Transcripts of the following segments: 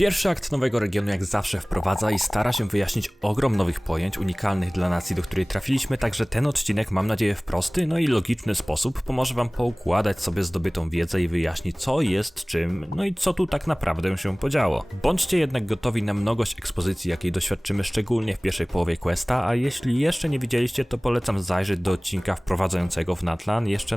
Pierwszy akt nowego regionu jak zawsze wprowadza i stara się wyjaśnić ogrom nowych pojęć unikalnych dla nacji, do której trafiliśmy, także ten odcinek mam nadzieję w prosty, no i logiczny sposób pomoże wam poukładać sobie zdobytą wiedzę i wyjaśnić co jest czym, no i co tu tak naprawdę się podziało. Bądźcie jednak gotowi na mnogość ekspozycji, jakiej doświadczymy szczególnie w pierwszej połowie questa, a jeśli jeszcze nie widzieliście, to polecam zajrzeć do odcinka wprowadzającego w Natlan jeszcze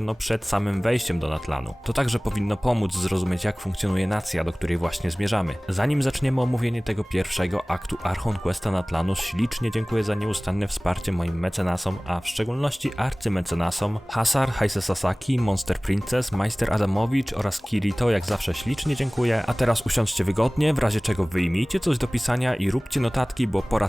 no przed samym wejściem do Natlanu. To także powinno pomóc zrozumieć jak funkcjonuje nacja, do której właśnie zmierzamy. Zanim zaczniemy omówienie tego pierwszego aktu Archon Questa Natlanu, ślicznie dziękuję za nieustanne wsparcie moim mecenasom, a w szczególności arcymecenasom Hasar, Heise Sasaki, Monster Princess, Majster Adamowicz oraz Kirito, jak zawsze ślicznie dziękuję, a teraz usiądźcie wygodnie, w razie czego wyjmijcie coś do pisania i róbcie notatki, bo pora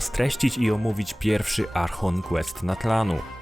streścić i omówić pierwszy Archon Quest Natlanu.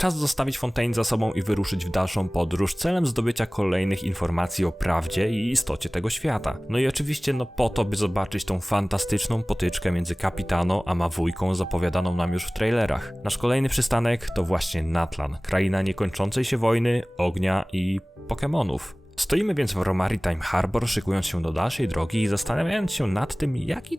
Czas zostawić Fontaine za sobą i wyruszyć w dalszą podróż celem zdobycia kolejnych informacji o prawdzie i istocie tego świata. No i oczywiście no po to, by zobaczyć tą fantastyczną potyczkę między Kapitano a Mawujką zapowiadaną nam już w trailerach. Nasz kolejny przystanek to właśnie Natlan, kraina niekończącej się wojny, ognia i Pokémonów. Stoimy więc w Romaritime Harbor, szykując się do dalszej drogi i zastanawiając się nad tym, jaki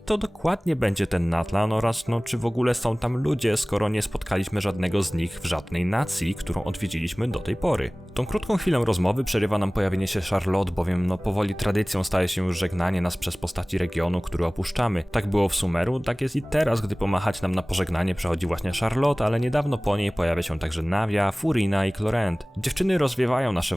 to dokładnie będzie ten Natlan oraz no, czy w ogóle są tam ludzie, skoro nie spotkaliśmy żadnego z nich w żadnej nacji, którą odwiedziliśmy do tej pory. Tą krótką chwilę rozmowy przerywa nam pojawienie się Charlotte, bowiem no powoli tradycją staje się już żegnanie nas przez postaci regionu, który opuszczamy. Tak było w Sumeru, tak jest i teraz, gdy pomachać nam na pożegnanie przechodzi właśnie Charlotte, ale niedawno po niej pojawia się także Navia, Furina i Clorent. Dziewczyny rozwiewają nasze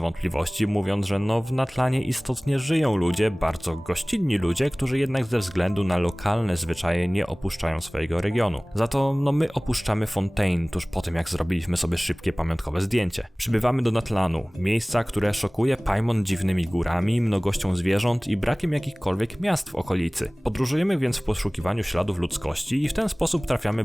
wątpliwości, mówiąc, że no w Natlanie istotnie żyją ludzie, bardzo gościnni ludzie, którzy jednak ze względu na lokalne zwyczaje nie opuszczają swojego regionu. Za to no my opuszczamy Fontaine tuż po tym jak zrobiliśmy sobie szybkie pamiątkowe zdjęcie. Przybywamy do Natlanu, miejsca, które szokuje Paimon dziwnymi górami, mnogością zwierząt i brakiem jakichkolwiek miast w okolicy. Podróżujemy więc w poszukiwaniu śladów ludzkości i w ten sposób trafiamy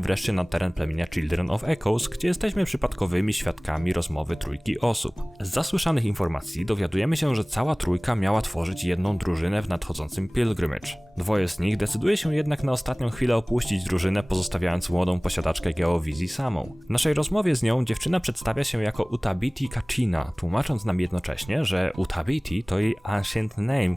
wreszcie na teren plemienia Children of Echoes, gdzie jesteśmy przypadkowymi świadkami rozmowy trójki osób. Z zasłyszanych informacji dowiadujemy się, że cała trójka miała tworzyć jedną drużynę w nadchodzącym Pilgrimage. Dwoje z nich decyduje się jednak na ostatnią chwilę opuścić drużynę, pozostawiając młodą posiadaczkę geowizji samą. W naszej rozmowie z nią dziewczyna przedstawia się jako Utabiti Kachina, tłumacząc nam jednocześnie, że Utabiti to jej ancient name,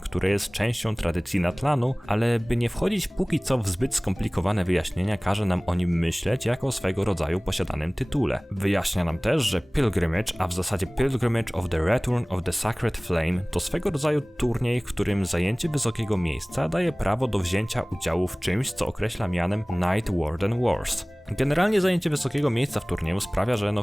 które jest częścią tradycji Natlanu, ale by nie wchodzić póki co w zbyt skomplikowane wyjaśnienia, każe nam o nim myśleć jako o swego rodzaju posiadanym tytule. Wyjaśnia nam też, że Pilgrimage, a w zasadzie Pilgrimage of the Return of the Sacred Flame to swego rodzaju turniej, w którym zajęcie wysokiego miejsca daje prawo do wzięcia udziału w czymś, co określa mianem Night Warden Wars. Generalnie zajęcie wysokiego miejsca w turnieju sprawia, że no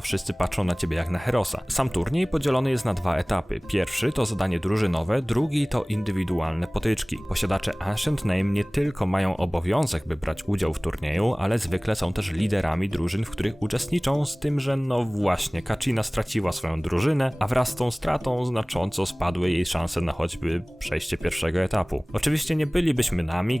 wszyscy patrzą na ciebie jak na herosa. Sam turniej podzielony jest na dwa etapy. Pierwszy to zadanie drużynowe, drugi to indywidualne potyczki. Posiadacze Ancient Name nie tylko mają obowiązek, by brać udział w turnieju, ale zwykle są też liderami drużyn, w których uczestniczą, z tym, że no właśnie, Kachina straciła swoją drużynę, a wraz z tą stratą znacząco spadły jej szanse na choćby przejście pierwszego etapu. Oczywiście nie bylibyśmy nami,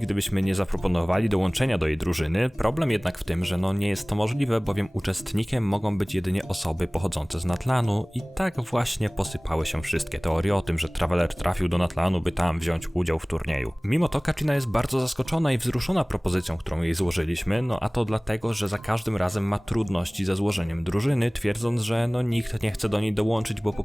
gdybyśmy nie zaproponowali dołączenia do jej drużyny, problem jednak w tym, że no nie jest to możliwe, bowiem uczestnikiem mogą być jedynie osoby pochodzące z Natlanu i tak właśnie posypały się wszystkie teorie o tym, że Traveler trafił do Natlanu, by tam wziąć udział w turnieju. Mimo to Kachina jest bardzo zaskoczona i wzruszona propozycją, którą jej złożyliśmy, no a to dlatego, że za każdym razem ma trudności ze złożeniem drużyny, twierdząc, że no nikt nie chce do niej dołączyć, bo po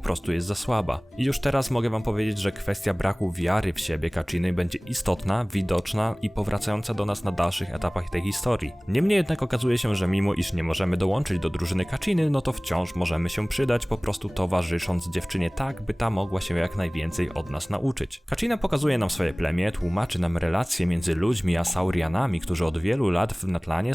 prostu jest za słaba. I już teraz mogę wam powiedzieć, że kwestia braku wiary w siebie Kachiny będzie istotna, widoczna i powracająca do nas na dalszych etapach tej historii. Niemniej jednak okazuje się, że mimo iż nie możemy dołączyć do drużyny Kachiny, no to wciąż możemy się przydać, po prostu towarzysząc dziewczynie tak, by ta mogła się jak najwięcej od nas nauczyć. Kachina pokazuje nam swoje plemię, tłumaczy nam relacje między ludźmi a Saurianami, którzy od wielu lat w Natlanie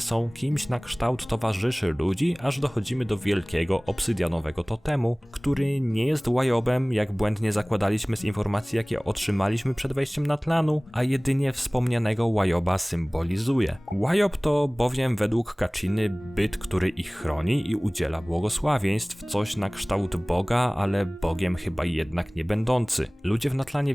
są kimś na kształt towarzyszy ludzi, aż dochodzimy do wielkiego obsydianowego totemu, który nie jest łajobem, jak błędnie zakładaliśmy z informacji, jakie otrzymaliśmy przed wejściem Natlanu, a jedynie wspomnianego łajoba symbolizuje. Łajob to bowiem według Kachiny byt, który ich chroni i udziela błogosławieństw, coś na kształt Boga, ale Bogiem chyba jednak nie będący. Ludzie w Natlanie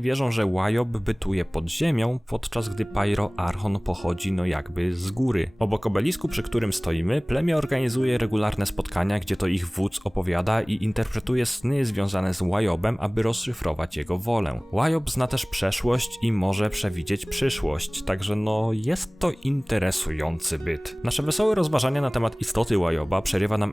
wierzą, że Łajob bytuje pod ziemią, podczas gdy Pyro Archon pochodzi no jakby z góry. Obok obelisku, przy którym stoimy, plemię organizuje regularne spotkania, gdzie to ich wódz opowiada i interpretuje sny związane z Łajobem, aby rozszyfrować jego wolę. Łajob zna też przeszłość i może przewidzieć przyszłość, także no jest to interesujący byt. Nasze wesołe rozmowy rozważania na temat istoty Łajoba przerywa nam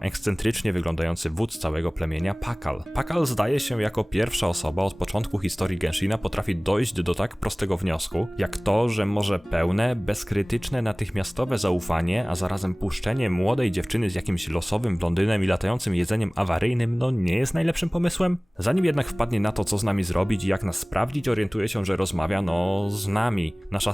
ekscentrycznie wyglądający wódz całego plemienia Pakal. Pakal zdaje się jako pierwsza osoba od początku historii Genshina potrafi dojść do tak prostego wniosku, jak to, że może pełne, bezkrytyczne, natychmiastowe zaufanie, a zarazem puszczenie młodej dziewczyny z jakimś losowym blondynem i latającym jedzeniem awaryjnym, no nie jest najlepszym pomysłem? Zanim jednak wpadnie na to, co z nami zrobić i jak nas sprawdzić, orientuje się, że rozmawia, no, z nami. Nasza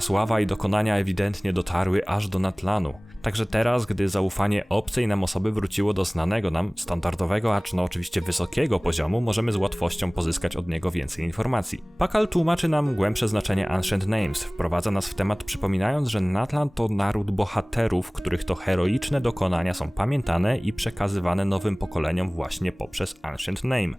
sława i dokonania ewidentnie dotarły aż do Natlanu. Także teraz, gdy zaufanie obcej nam osoby wróciło do znanego nam, standardowego, acz no oczywiście wysokiego poziomu, możemy z łatwością pozyskać od niego więcej informacji. Pakal tłumaczy nam głębsze znaczenie Ancient Names, wprowadza nas w temat przypominając, że Natlan to naród bohaterów, których to heroiczne dokonania są pamiętane i przekazywane nowym pokoleniom właśnie poprzez Ancient Name.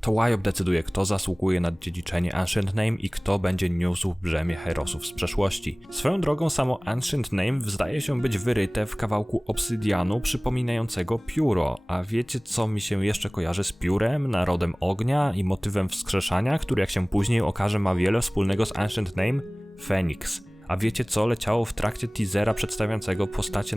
To Wyob decyduje, kto zasługuje na dziedziczenie Ancient Name i kto będzie niósł brzemię herosów z przeszłości. Swoją drogą samo Ancient Name zdaje się być wyryte w kawałku obsydianu przypominającego pióro. A wiecie co mi się jeszcze kojarzy z piórem, narodem ognia i motywem wskrzeszania, który jak się później okaże ma wiele wspólnego z Ancient Name? Phoenix. A wiecie co leciało w trakcie teasera przedstawiającego postacie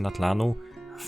Natlanu?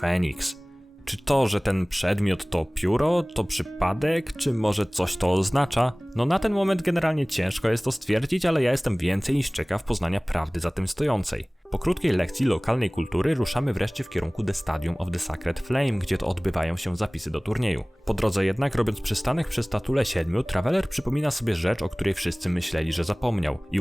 Phoenix. Czy to, że ten przedmiot to pióro, to przypadek, czy może coś to oznacza? No na ten moment generalnie ciężko jest to stwierdzić, ale ja jestem więcej niż ciekaw poznania prawdy za tym stojącej. Po krótkiej lekcji lokalnej kultury ruszamy wreszcie w kierunku The Stadium of the Sacred Flame, gdzie to odbywają się zapisy do turnieju. Po drodze jednak, robiąc przystanek przy statule siedmiu, Traveler przypomina sobie rzecz, o której wszyscy myśleli, że zapomniał. I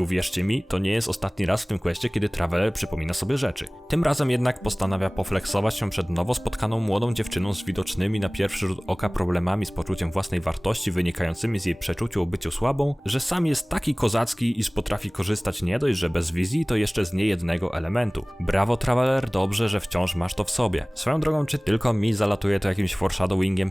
uwierzcie mi, to nie jest ostatni raz w tym questie, kiedy Traveler przypomina sobie rzeczy. Tym razem jednak postanawia poflexować się przed nowo spotkaną młodą dziewczyną z widocznymi na pierwszy rzut oka problemami z poczuciem własnej wartości wynikającymi z jej przeczuciu o byciu słabą, że sam jest taki kozacki, iż potrafi korzystać nie dość, że bez wizji, to jeszcze z niejednego elementu. Brawo Traveler, dobrze, że wciąż masz to w sobie. Swoją drogą, czy tylko mi zalatuje to jakimś foreshadowingiem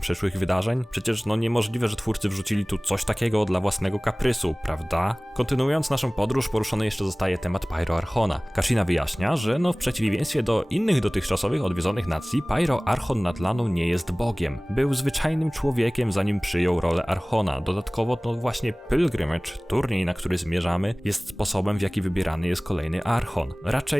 przyszłych wydarzeń? Przecież no niemożliwe, że twórcy wrzucili tu coś takiego dla własnego kaprysu, prawda? Kontynuując naszą podróż, poruszony jeszcze zostaje temat Pyro Archona. Kashina wyjaśnia, że no w przeciwieństwie do innych dotychczasowych odwiedzonych nacji, Pyro Archon Natlanu nie jest bogiem. Był zwyczajnym człowiekiem, zanim przyjął rolę Archona. Dodatkowo to właśnie Pilgrimage, turniej, na który zmierzamy, jest sposobem, w jaki wybierany jest kolejny Archon. Raczej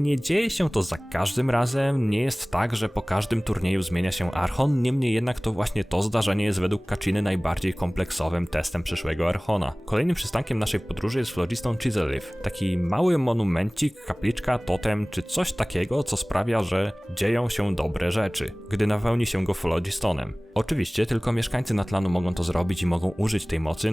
nie dzieje się to za każdym razem, nie jest tak, że po każdym turnieju zmienia się Archon, niemniej jednak to właśnie to zdarzenie jest według Kachiny najbardziej kompleksowym testem przyszłego Archona. Kolejnym przystankiem naszej podróży jest Floristone Chiseliff, taki mały monumencik, kapliczka, totem czy coś takiego, co sprawia, że dzieją się dobre rzeczy, gdy napełni się go Phlogistonem. Oczywiście tylko mieszkańcy Natlanu mogą to zrobić i mogą użyć tej mocy,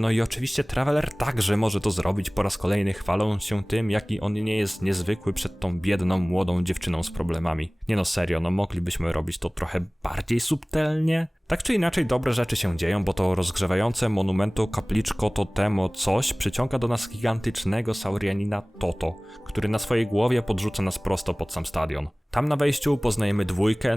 no i oczywiście Traveler także może to zrobić po raz kolejny chwaląc się tym, jaki on nie jest niezwykły przed tą biedną, młodą dziewczyną z problemami. Nie no serio, no moglibyśmy robić to trochę bardziej subtelnie? Tak czy inaczej dobre rzeczy się dzieją, bo to rozgrzewające monumentu kapliczko totemo coś przyciąga do nas gigantycznego saurianina Toto, który na swojej głowie podrzuca nas prosto pod sam stadion. Tam na wejściu poznajemy dwójkę,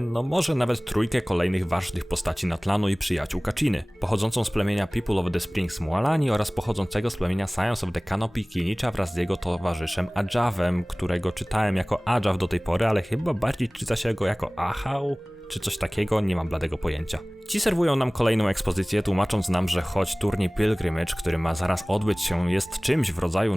no może nawet trójkę kolejnych ważnych postaci Natlanu i przyjaciół Kachiny, pochodzącą z plemienia People of the Springs Mualani oraz pochodzącego z plemienia Science of the Canopy Kinicza wraz z jego towarzyszem Ajavem, którego czytałem jako Ajav do tej pory, ale chyba bardziej czyta się go jako Ahau, czy coś takiego, nie mam bladego pojęcia. Ci serwują nam kolejną ekspozycję, tłumacząc nam, że choć turniej Pilgrimage, który ma zaraz odbyć się, jest czymś w rodzaju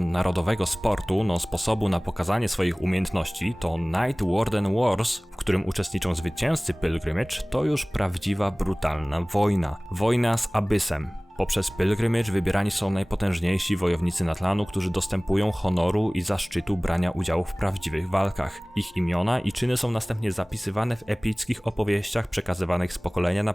narodowego sportu, no sposobu na pokazanie swoich umiejętności, to Night Warden Wars, w którym uczestniczą zwycięzcy Pilgrimage, to już prawdziwa, brutalna wojna. Wojna z Abyssem. Poprzez Pilgrimage wybierani są najpotężniejsi wojownicy Natlanu, którzy dostępują honoru i zaszczytu brania udziału w prawdziwych walkach. Ich imiona i czyny są następnie zapisywane w epickich opowieściach przekazywanych z pokolenia na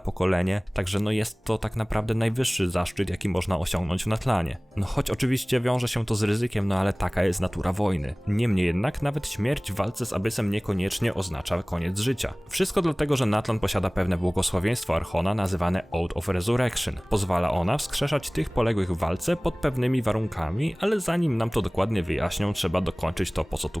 pokolenie, także no jest to tak naprawdę najwyższy zaszczyt, jaki można osiągnąć w Natlanie. No choć oczywiście wiąże się to z ryzykiem, no ale taka jest natura wojny. Niemniej jednak nawet śmierć w walce z Abyssem niekoniecznie oznacza koniec życia. Wszystko dlatego, że Natlan posiada pewne błogosławieństwo Archona nazywane Oath of Resurrection. Pozwala ona wskrzeszać tych poległych w walce pod pewnymi warunkami, ale zanim nam to dokładnie wyjaśnią, trzeba dokończyć to po co tu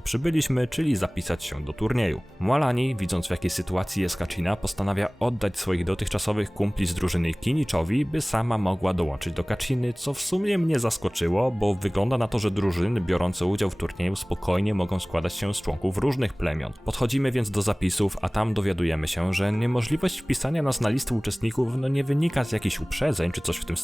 przybyliśmy, czyli zapisać się do turnieju. Mualani, widząc w jakiej sytuacji jest Kachina, postanawia oddać swoich dotychczasowych kumpli z drużyny Kiniczowi, by sama mogła dołączyć do Kachiny, co w sumie mnie zaskoczyło, bo wygląda na to, że drużyny biorące udział w turnieju spokojnie mogą składać się z członków różnych plemion. Podchodzimy więc do zapisów, a tam dowiadujemy się, że niemożliwość wpisania nas na listę uczestników no nie wynika z jakichś uprzedzeń czy coś w tym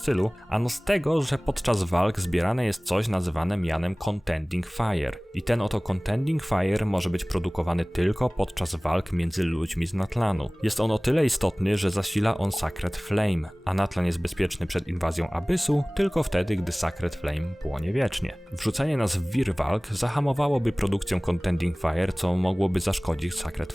stylu? Ano z tego, że podczas walk zbierane jest coś nazywane mianem Contending Fire. I ten oto Contending Fire może być produkowany tylko podczas walk między ludźmi z Natlanu. Jest on o tyle istotny, że zasila on Sacred Flame, a Natlan jest bezpieczny przed inwazją Abyssu tylko wtedy, gdy Sacred Flame płonie wiecznie. Wrzucenie nas w wir walk zahamowałoby produkcję Contending Fire, co mogłoby zaszkodzić Sacred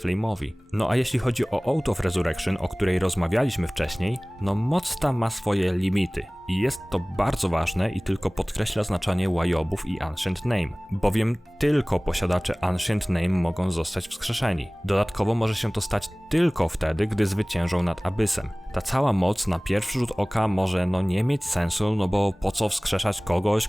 Flame'owi. No a jeśli chodzi o Out of Resurrection, o której rozmawialiśmy wcześniej, no moc ta ma swoje limity. защиты. I jest to bardzo ważne i tylko podkreśla znaczenie łajobów i Ancient Name, bowiem tylko posiadacze Ancient Name mogą zostać wskrzeszeni. Dodatkowo może się to stać tylko wtedy, gdy zwyciężą nad Abyssem. Ta cała moc na pierwszy rzut oka może no nie mieć sensu, no bo po co wskrzeszać kogoś,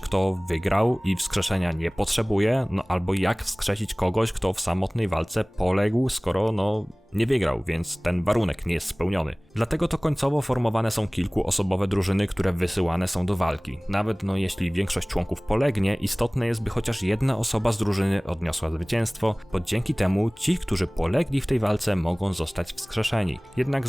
kto wygrał i wskrzeszenia nie potrzebuje, no albo jak wskrzesić kogoś, kto w samotnej walce poległ, skoro no nie wygrał, więc ten warunek nie jest spełniony. Dlatego to końcowo formowane są kilkuosobowe drużyny, które wysyłane są do walki. Nawet no jeśli większość członków polegnie, istotne jest, by chociaż jedna osoba z drużyny odniosła zwycięstwo, bo dzięki temu ci, którzy polegli w tej walce, mogą zostać wskrzeszeni. Jednak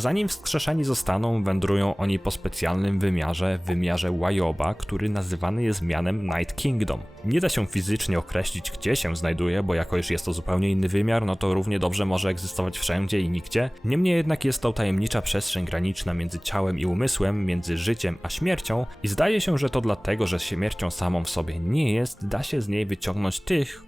zanim wskrzeszeni zostaną, wędrują oni po specjalnym wymiarze, wymiarze Wajoba, który nazywany jest mianem Night Kingdom. Nie da się fizycznie określić, gdzie się znajduje, bo jako iż jest to zupełnie inny wymiar, no to równie dobrze może egzystować wszędzie i nigdzie. Niemniej jednak jest to tajemnicza przestrzeń graniczna między ciałem i umysłem, między życiem a śmiercią i zdaje się, że to dlatego, że śmiercią samą w sobie nie jest, da się z niej wyciągnąć tych,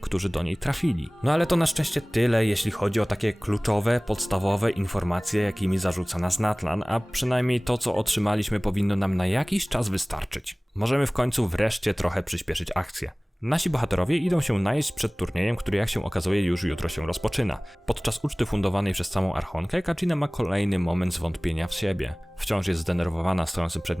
którzy do niej trafili. No ale to na szczęście tyle, jeśli chodzi o takie kluczowe, podstawowe informacje, jakimi zarzuca nas Natlan, a przynajmniej to, co otrzymaliśmy, powinno nam na jakiś czas wystarczyć. Możemy w końcu wreszcie trochę przyspieszyć akcję. Nasi bohaterowie idą się najeść przed turniejem, który jak się okazuje już jutro się rozpoczyna. Podczas uczty fundowanej przez samą Archonkę, Kacina ma kolejny moment zwątpienia w siebie. Wciąż jest zdenerwowana stojącym przed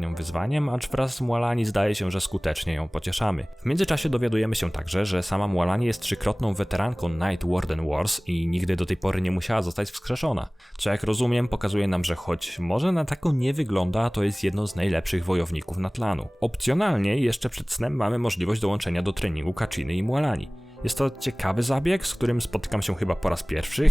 nią wyzwaniem, acz wraz z Mualani zdaje się, że skutecznie ją pocieszamy. W międzyczasie dowiadujemy się także, że sama Mualani jest trzykrotną weteranką Night Warden Wars i nigdy do tej pory nie musiała zostać wskrzeszona. Co jak rozumiem pokazuje nam, że choć może na taką nie wygląda, to jest jedną z najlepszych wojowników Natlanu. Opcjonalnie jeszcze przed snem mamy możliwość dołączenia do treningu Kaciny i Mualani. Jest to ciekawy zabieg, z którym spotykam się chyba po raz pierwszy.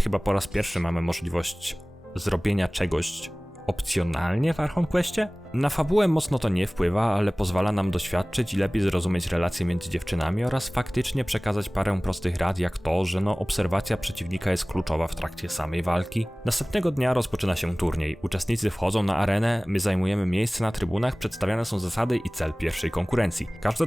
Chyba po raz pierwszy mamy możliwość zrobienia czegoś opcjonalnie w Archon Questie? Na fabułę mocno to nie wpływa, ale pozwala nam doświadczyć i lepiej zrozumieć relacje między dziewczynami oraz faktycznie przekazać parę prostych rad, jak to, że no obserwacja przeciwnika jest kluczowa w trakcie samej walki. Następnego dnia rozpoczyna się turniej. Uczestnicy wchodzą na arenę, my zajmujemy miejsce na trybunach, przedstawiane są zasady i cel pierwszej konkurencji. Każda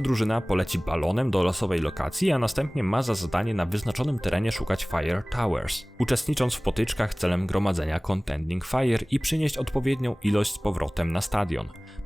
drużyna poleci balonem do losowej lokacji, a następnie ma za zadanie na wyznaczonym terenie szukać Fire Towers, uczestnicząc w potyczkach celem gromadzenia Contending Fire i przynieść odpowiednią ilość z powrotem na stadion.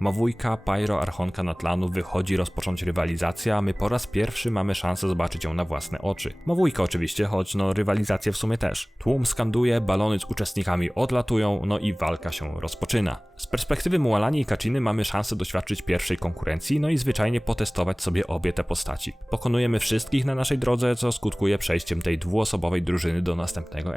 Mawujka, Pyro, Archonka Natlanu wychodzi rozpocząć rywalizację, a my po raz pierwszy mamy szansę zobaczyć ją na własne oczy. Mawujka oczywiście, choć no rywalizację w sumie też. Tłum skanduje, balony z uczestnikami odlatują, no i walka się rozpoczyna. Z perspektywy Mualani i Kaciny mamy szansę doświadczyć pierwszej konkurencji, no i zwyczajnie potestować sobie obie te postaci. Pokonujemy wszystkich na naszej drodze, co skutkuje przejściem tej dwuosobowej drużyny do następnego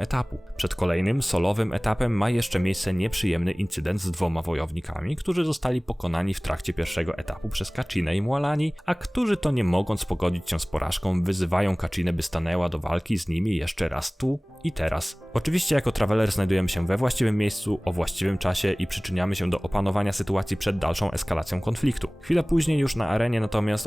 etapu. Przed kolejnym, solowym etapem ma jeszcze miejsce nieprzyjemny incydent z dwoma wojownikami, którzy zostali pokonani w trakcie pierwszego etapu przez Kacinę i Mualani, a którzy to nie mogąc pogodzić się z porażką, wyzywają Kacinę, by stanęła do walki z nimi jeszcze raz tu i teraz. Oczywiście jako traveler znajdujemy się we właściwym miejscu, o właściwym czasie i przyczyniamy się do opanowania sytuacji przed dalszą eskalacją konfliktu. Chwilę później już na arenie natomiast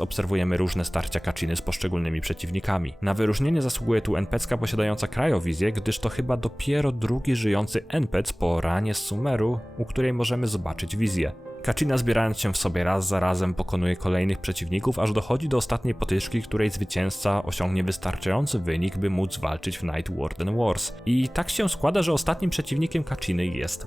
obserwujemy różne starcia Kaciny z poszczególnymi przeciwnikami. Na wyróżnienie zasługuje tu NPCka posiadająca krajowizję, gdyż to chyba dopiero drugi żyjący NPC po ranie Sumeru, u której możemy zobaczyć wizję. Kacina zbierając się w sobie raz za razem pokonuje kolejnych przeciwników, aż dochodzi do ostatniej potyczki, której zwycięzca osiągnie wystarczający wynik, by móc walczyć w Night Warden Wars. I tak się składa, że ostatnim przeciwnikiem Kaciny jest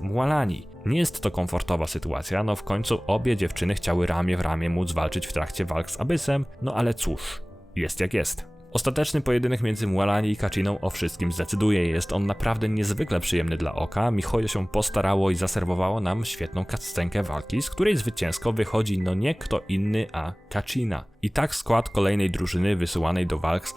Mualani. Nie jest to komfortowa sytuacja, no w końcu obie dziewczyny chciały ramię w ramię móc walczyć w trakcie walk z Abyssem, no ale cóż, jest jak jest. Ostateczny pojedynek między Mualani i Kaciną o wszystkim zdecyduje. Jest on naprawdę niezwykle przyjemny dla oka. Michojo się postarało i zaserwowało nam świetną cutscenkę walki, z której zwycięsko wychodzi no nie kto inny, a Kacina. I tak skład kolejnej drużyny wysyłanej do walk z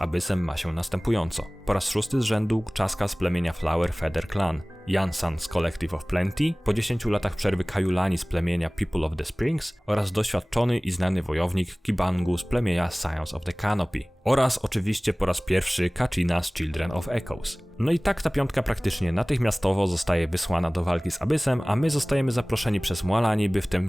Abyssem ma się następująco. Po raz szósty z rzędu czaska z plemienia Flower Feather Clan, Jansan z Collective of Plenty, po 10 latach przerwy Kajulani z plemienia People of the Springs oraz doświadczony i znany wojownik Kibangu z plemienia Science of the Canopy. Oraz oczywiście po raz pierwszy Kachina z Children of Echoes. No i tak ta piątka praktycznie natychmiastowo zostaje wysłana do walki z Abysem, a my zostajemy zaproszeni przez Mualani, by w tym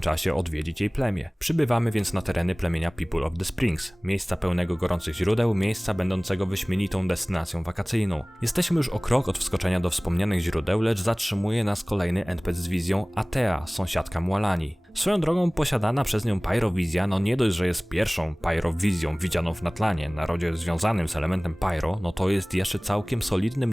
czasie odwiedzić jej plemię. Przybywamy więc na tereny plemienia People of the Springs, miejsca pełnego gorących źródeł, miejsca będącego wyśmienitą destynacją wakacyjną. Jesteśmy już o krok od wskoczenia do wspomnianych źródeł, lecz zatrzymuje nas kolejny NPC z wizją Atea, sąsiadka Mualani. Swoją drogą posiadana przez nią pyrowizja, no nie dość, że jest pierwszą pyrowizją widzianą w Natlanie, narodzie związanym z elementem pyro, no to jest jeszcze całkiem solidnym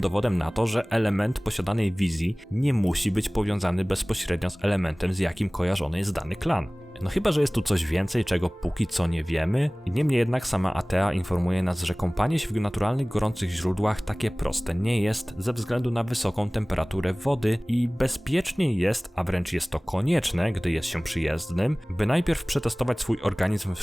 dowodem na to, że element posiadanej wizji nie musi być powiązany bezpośrednio z elementem, z jakim kojarzony jest dany klan. No chyba, że jest tu coś więcej, czego póki co nie wiemy. Niemniej jednak sama Atea informuje nas, że kąpanie się w naturalnych gorących źródłach takie proste nie jest ze względu na wysoką temperaturę wody i bezpieczniej jest, a wręcz jest to konieczne, gdy jest się przyjezdnym, by najpierw przetestować swój organizm w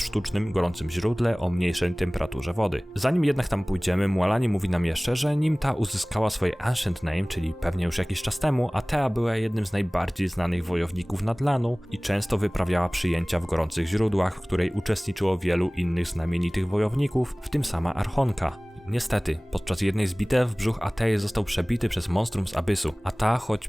sztucznym, gorącym źródle o mniejszej temperaturze wody. Zanim jednak tam pójdziemy, Mualani mówi nam jeszcze, że nim ta uzyskała swoje Ancient Name, czyli pewnie już jakiś czas temu, Atea była jednym z najbardziej znanych wojowników Nadlanu i często wyprawiała przy przyjęcia w gorących źródłach, w której uczestniczyło wielu innych znamienitych wojowników, w tym sama Archonka. Niestety, podczas jednej z bitew brzuch Atei został przebity przez monstrum z Abysu, a ta, choć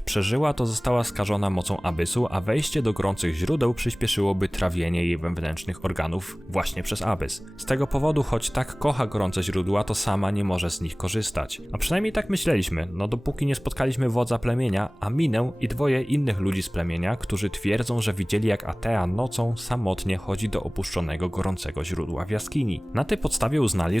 przeżyła, to została skażona mocą Abysu, a wejście do gorących źródeł przyspieszyłoby trawienie jej wewnętrznych organów właśnie przez Abys. Z tego powodu, choć tak kocha gorące źródła, to sama nie może z nich korzystać. A przynajmniej tak myśleliśmy, no dopóki nie spotkaliśmy wodza plemienia, Aminę i dwoje innych ludzi z plemienia, którzy twierdzą, że widzieli jak Atea nocą samotnie chodzi do opuszczonego gorącego źródła w jaskini. Na tej podstawie uznali,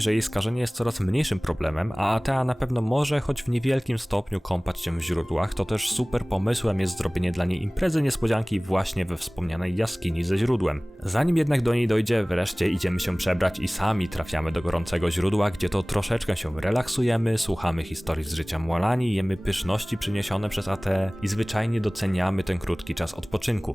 że jej skażenie jest coraz mniejszym problemem, a Atea na pewno może choć w niewielkim stopniu kąpać się w źródłach, to też super pomysłem jest zrobienie dla niej imprezy niespodzianki właśnie we wspomnianej jaskini ze źródłem. Zanim jednak do niej dojdzie, wreszcie idziemy się przebrać i sami trafiamy do gorącego źródła, gdzie to troszeczkę się relaksujemy, słuchamy historii z życia Mualani, jemy pyszności przyniesione przez Ateę i zwyczajnie doceniamy ten krótki czas odpoczynku.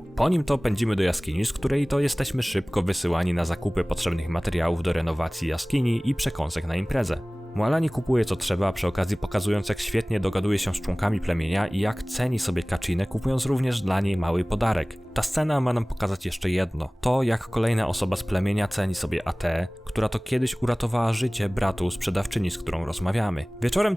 Po nim to pędzimy do jaskini, z której to jesteśmy szybko wysyłani na zakupy potrzebnych materiałów do renowacji jaskini i przekąsek na imprezę. Mualani kupuje co trzeba, przy okazji pokazując jak świetnie dogaduje się z członkami plemienia i jak ceni sobie Kacinę, kupując również dla niej mały podarek. Ta scena ma nam pokazać jeszcze jedno. To jak kolejna osoba z plemienia ceni sobie AT, która to kiedyś uratowała życie bratu sprzedawczyni, z którą rozmawiamy. Wieczorem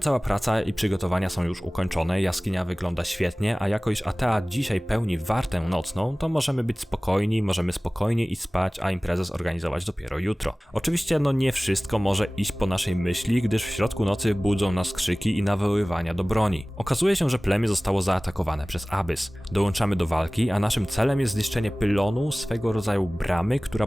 cała praca i przygotowania są już ukończone, jaskinia wygląda świetnie, a jako iż Atea dzisiaj pełni wartę nocną, to możemy być spokojni, możemy spokojnie i spać, a imprezę zorganizować dopiero jutro. Oczywiście no nie wszystko może iść po naszej myśli, gdyż w środku nocy budzą nas krzyki i nawoływania do broni. Okazuje się, że plemię zostało zaatakowane przez Abyss. Dołączamy do walki, a naszym celem jest zniszczenie pylonu, swego rodzaju bramy, która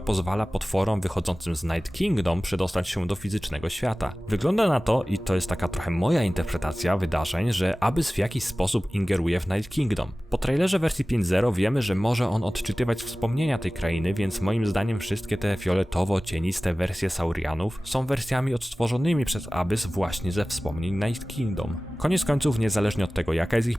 pozwala potworom wychodzącym z Night Kingdom przedostać się do fizycznego świata. Wygląda na to, i to jest taka trochę moja interpretacja wydarzeń, że Abyss w jakiś sposób ingeruje w Night Kingdom. Po trailerze wersji 5.0 wiemy, że może on odczytywać wspomnienia tej krainy, więc moim zdaniem wszystkie te fioletowo-cieniste wersje Saurianów są wersjami odtworzonymi przez Abyss właśnie ze wspomnień Night Kingdom. Koniec końców, niezależnie od tego jaka jest ich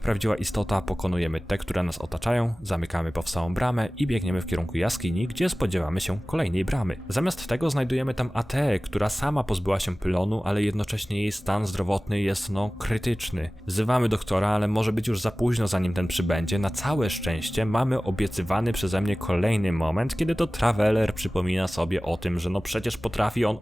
prawdziwa istota, pokonujemy te, które nas otaczają, zamykamy powstałą bramę i biegniemy w kierunku jaskini, gdzie spodziewamy się kolejnej bramy. Zamiast tego znajdujemy tam Ateę, która sama pozbyła się pylonu, ale jednocześnie jej stan zdrowotny jest no krytyczny. Wzywamy doktora, ale może być już za późno zanim ten przybędzie. Na całe szczęście mamy obiecywany przeze mnie kolejny moment, kiedy to Traveler przypomina sobie o tym, że no przecież potrafi on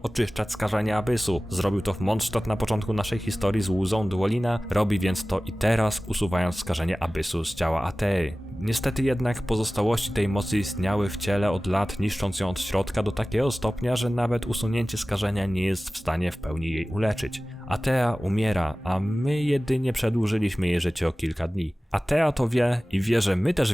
oczyszczać skażenia Abysu. Zrobił to w Mondstadt na początku naszej historii z łzą Duolina, robi więc to i teraz, usuwając skażenie Abysu z ciała Atei. Niestety jednak pozostałości tej mocy istniały w ciele od lat, niszcząc ją od środka do takiego stopnia, że nawet usunięcie skażenia nie jest w stanie w pełni jej uleczyć. Atea umiera, a my jedynie przedłużyliśmy jej życie o kilka dni. Atea to wie i wie, że my też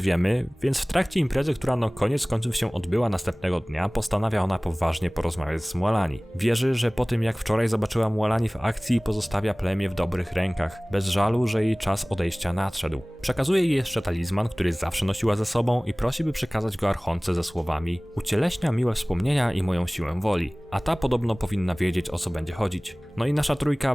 wiemy, więc w trakcie imprezy, która no koniec końców się odbyła następnego dnia, postanawia ona poważnie porozmawiać z Mualani. Wierzy, że po tym jak wczoraj zobaczyła Mualani w akcji, pozostawia plemię w dobrych rękach, bez żalu, że jej czas odejścia nadszedł. Przekazuje jej jeszcze talizman, który zawsze nosiła ze sobą i prosi, by przekazać go Archonce ze słowami ucieleśnia miłe wspomnienia i moją siłę woli a ta podobno powinna wiedzieć o co będzie chodzić. No i nasza trójka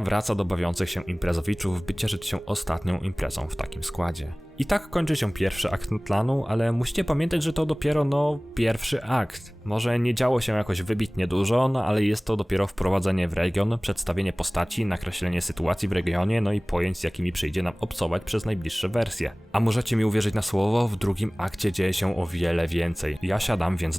wraca do bawiących się imprezowiczów, by cieszyć się ostatnią imprezą w takim składzie składzie. I tak kończy się pierwszy akt Natlanu, ale musicie pamiętać, że to dopiero no pierwszy akt. Może nie działo się jakoś wybitnie dużo, no ale jest to dopiero wprowadzenie w region, przedstawienie postaci, nakreślenie sytuacji w regionie, no i pojęć z jakimi przyjdzie nam obcować przez najbliższe wersje. A możecie mi uwierzyć na słowo, w drugim akcie dzieje się o wiele więcej. Ja siadam więc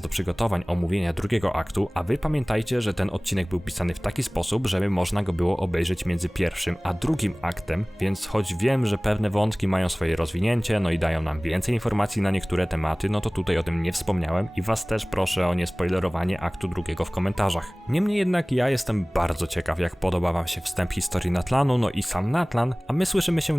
do przygotowań omówienia drugiego aktu, a wy pamiętajcie, że ten odcinek był pisany w taki sposób, żeby można go było obejrzeć między pierwszym a drugim aktem, więc choć wiem, że pewne wątki mają swoje rozwinięcie, no i dają nam więcej informacji na niektóre tematy, no to tutaj o tym nie wspomniałem i was też proszę o niespoilerowanie aktu drugiego w komentarzach. Niemniej jednak ja jestem bardzo ciekaw, jak podoba wam się wstęp historii Natlanu, no i sam Natlan, a my słyszymy się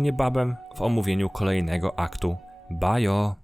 niebawem w omówieniu kolejnego aktu. Bajo!